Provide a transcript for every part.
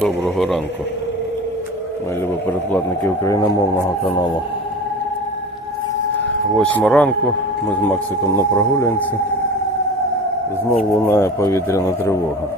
Доброго ранку. Мої любі передплатники україномовного каналу. Восьма ранку. Ми з Максиком на прогулянці. Знов лунає повітряна тривога.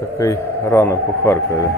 Такий ранок у Харкові.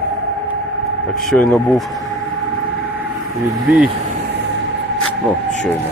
Так щойно був відбій. Ну, щойно.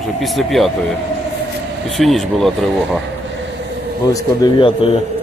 Вже після п'ятої. І всю ніч була тривога. Близько дев'ятої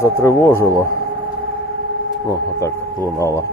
затривожило. Ну, отак лунало.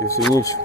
І всю ніч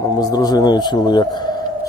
ну, ми з дружиною чули, як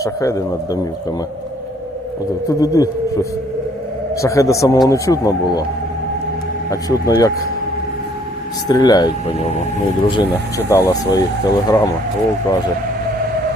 шахеди над домівками. Отак, туди щось. Шахеда самого не чутно було, а чутно, як стріляють по ньому. Ну і дружина читала свої телеграми, о, каже,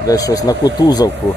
десь щось на Кутузовку.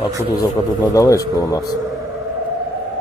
А Кутузовка тут недалечко у нас.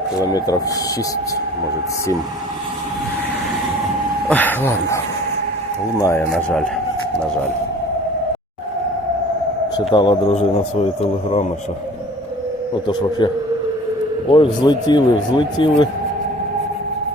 Кілометрів 6, може 7. Ах, Ладно. Лунає, на жаль. На жаль. Читала дружина свої телеграми, що. Ну то ж вообще. Ой, взлетіли, взлетіли.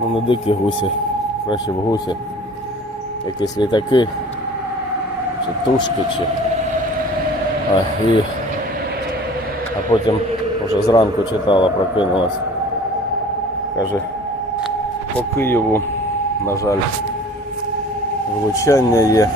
Ну не дикі гусі. Краще б гусі. Якісь літаки. Чи тушки, чи. А, і... а потім вже зранку читала, прокинулась. Каже, по Києву, на жаль, влучання є.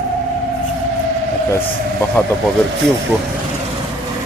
Якась багатоповерхівку.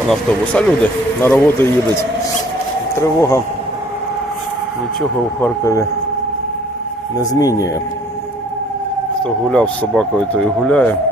На автобус. А люди на роботу їдуть. Тривога нічого у Харкові не змінює. Хто гуляв з собакою, той і гуляє.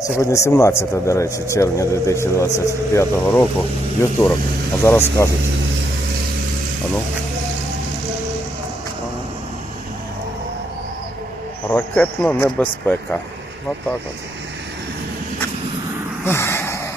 Сьогодні 17, до речі, червня 2025 року, вівторок. А зараз скажуть. А ну. Ракетна небезпека. Ну так от.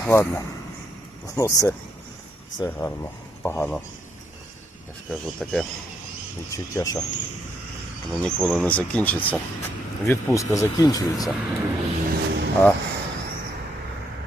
Ладно. Ну все. Все гарно. Погано. Я ж кажу, таке відчуття, що воно ніколи не закінчиться. Відпустка закінчується. А,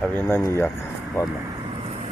а війна ніяк. Ладно.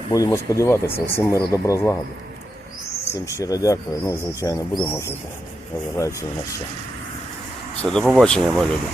Будемо сподіватися, всім миру добра злагоди. Всім щиро дякую. Ну, звичайно, будемо жити. Незважаючи ні на що. Все, до побачення, мої люди.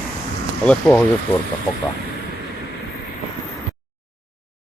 Легкого вівторка. Пока.